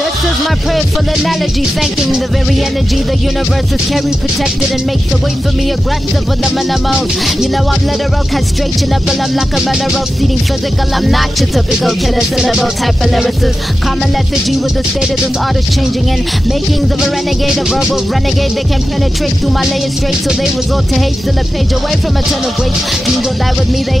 This is my prayerful analogy, thanking the very energy the universe is carried, protected, and makes the way for me aggressive with the minimals. You know I'm literal, castration up, I'm like a mineral, seeding physical. I'm not your typical killer syllable type of lyricist. Common lethargy with the state of this art is changing and making a renegade, a verbal renegade. They can penetrate through my layers straight, so they resort to hate, still a page away from eternal grace. Dreams will die with me, they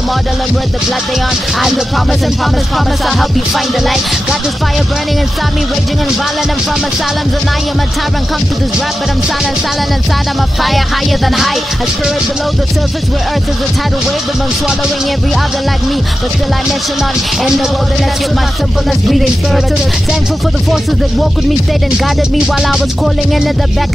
are mortal and with the blood they on. I'm the promise and promise, promise I'll help you find the light. Got this fire burning inside me, raging and violent. I'm from asylums and I am a tyrant. Come to this rap, but I'm silent, silent inside. I'm a fire higher than high. A spirit below the surface where earth is a tidal wave. But I'm swallowing every other like me. But still I mission on in the wilderness with my simpleness, breathing spirits. Thankful for the forces that walk with me, stayed and guided me while I was crawling into the back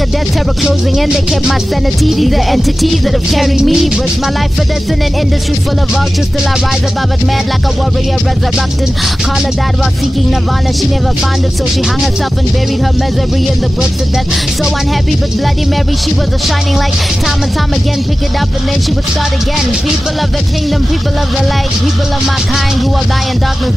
of death, terror closing in. They kept my sanity. These are entities that have carried me. Risk my life for this in an industry full of vultures. Still I rise above it, mad like a warrior resurrecting. Carla died while seeking nirvana. She never found it, so she hung herself and buried her misery in the brooks of death. So unhappy, but Bloody Mary, she was a shining light. Time and time again, pick it up and then she would start again. People of the kingdom, people of the light, people of my kind who are dying in darkness,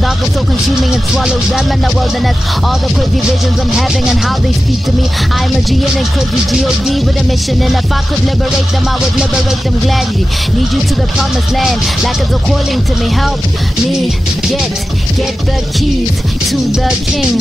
darkness so consuming and swallows them in the wilderness. All the crazy visions I'm having and how they speak to me. I'm a GN and crazy God with a mission, and if I could liberate them, I would liberate them gladly. Lead you to the promised land, like it's a calling to me. Help me get get the keys the king,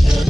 Mm-hmm.